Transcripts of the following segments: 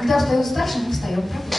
когда встает старший, мы встаем, правда?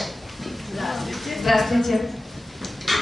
Здравствуйте. Здравствуйте.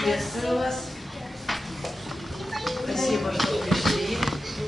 Приветствую вас. Спасибо, что пришли.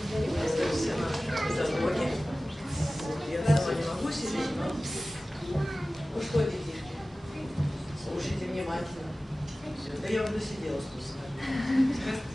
Приветствую на педагоге. Я дома не могу сидеть, но... Ну что, детишки, слушайте внимательно. Всё. Да я уже сидела вкусно.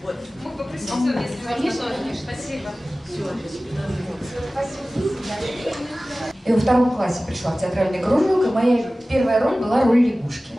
Вот, Мог попросить все, если возможно. Спасибо. все, без педагога. Я во втором классе пришла в театральный кружок, и моя первая роль была роль лягушки.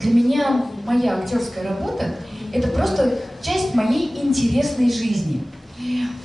Для меня моя актерская работа – это просто часть моей интересной жизни.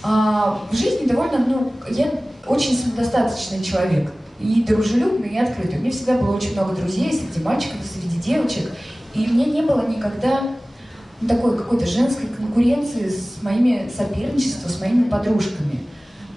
А в жизни довольно, ну, я очень самодостаточный человек. И дружелюбный, и открытый. У меня всегда было очень много друзей среди мальчиков, среди девочек. И у меня не было никогда ну, такой какой-то женской конкуренции с моими соперничеством, с моими подружками.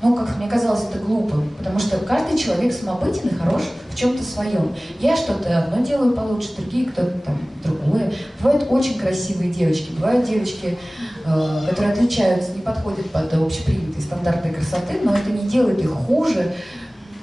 Ну, как мне казалось, это глупо, потому что каждый человек самобытен и хорош в чем-то своем. Я что-то одно делаю получше, другие кто-то там другое. Бывают очень красивые девочки, бывают девочки, э, которые отличаются, не подходят под общепринятые стандарты красоты, но это не делает их хуже.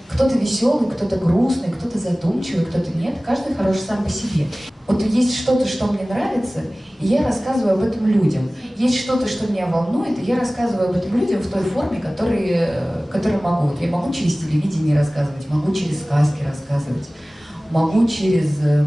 Кто-то веселый, кто-то грустный, кто-то задумчивый, кто-то нет. Каждый хорош сам по себе. Вот есть что-то, что мне нравится, и я рассказываю об этом людям. Есть что-то, что меня волнует, и я рассказываю об этом людям в той форме, которые, которую могу. Вот Я могу через телевидение рассказывать, могу через сказки рассказывать, могу через, э,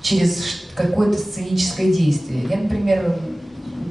через какое-то сценическое действие. Я, например,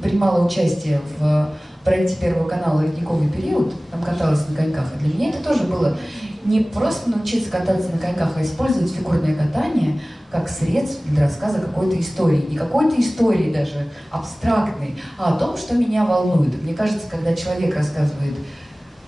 принимала участие в проекте Первого канала «Ледниковый период», там каталась на коньках. И для меня это тоже было не просто научиться кататься на коньках, а использовать фигурное катание как средство для рассказа какой-то истории. Не какой-то истории даже абстрактной, а о том, что меня волнует. Мне кажется, когда человек рассказывает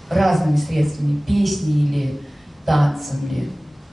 разными средствами, песней или танцами,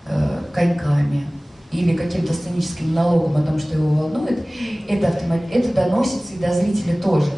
э, коньками, или каким-то сценическим монологом о том, что его волнует, это, автомат- это доносится и до зрителя тоже.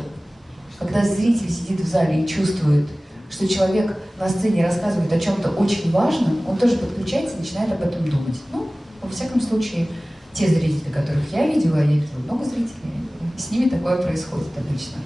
Когда зритель сидит в зале и чувствует, что человек на сцене рассказывает о чем-то очень важном, он тоже подключается и начинает об этом думать. Ну, во всяком случае, те зрители, которых я видела, я видела много зрителей, с ними такое происходит обычно.